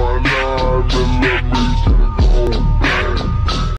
my life.